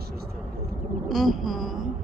шестерки. Угу.